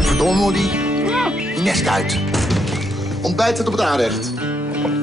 Verdomme, Molly. Nest uit. Ontbijt het op het aanrecht.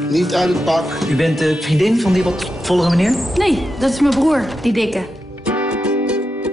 Niet uit het pak. U bent de vriendin van die wat vollere meneer? Nee, dat is mijn broer, die dikke.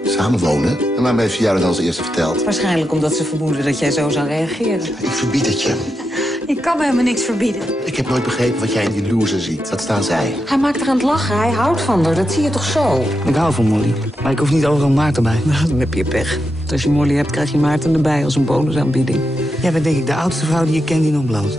Samenwonen? En waarom heeft ze jou dat als eerste verteld? Waarschijnlijk omdat ze vermoeden dat jij zo zou reageren. Ik verbied het je. Ik kan me helemaal niks verbieden. Ik heb nooit begrepen wat jij in die loser ziet. Dat staan zij. Hij maakt er aan het lachen, hij houdt van haar, dat zie je toch zo? Ik hou van Molly, maar ik hoef niet overal Maarten bij. Nou, dan heb je pech. Als je Molly hebt, krijg je Maarten erbij als een bonusaanbieding. Jij bent denk ik de oudste vrouw die je kent die nog bloot.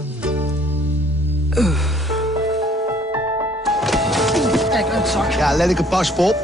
Ja, lelijke paspop.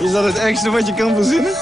Is dat het ergste wat je kan verzinnen?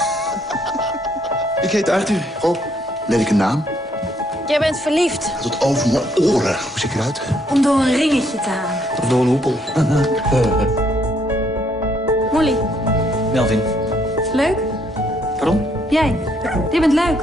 Ik heet Arthur. Oh, lelijke naam. Jij bent verliefd. Tot over mijn oren. Hoe zie ik eruit? Om door een ringetje te halen. Of door een hoepel. Molly, Melvin. leuk? Pardon? Jij. Jij bent leuk.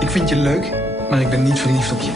Ik vind je leuk, maar ik ben niet verliefd op je.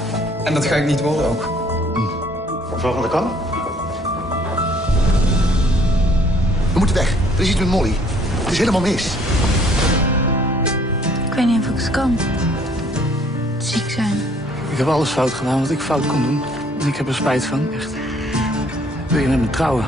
En dat ga ik niet worden ook. Volgende kan. We moeten weg. Er is iets met Molly. Het is helemaal mis. Ik weet niet of ik het kan. Ziek zijn. Ik heb alles fout gedaan wat ik fout kon doen. En ik heb er spijt van, echt. Wil je met me trouwen?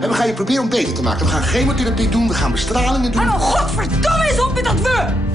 En we gaan je proberen om beter te maken. We gaan chemotherapie doen, we gaan bestralingen doen. Oh, eens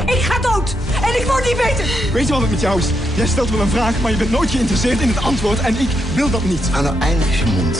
Ik ga dood! En ik word niet beter! Weet je wat het met jou is? Jij stelt wel een vraag, maar je bent nooit geïnteresseerd in het antwoord. En ik wil dat niet. Nou eindelijk eens je mond.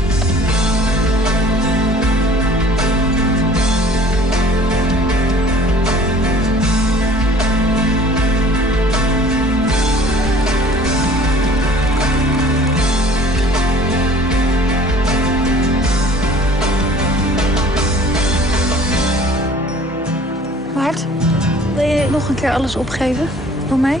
Wil je nog een keer alles opgeven? Voor mij?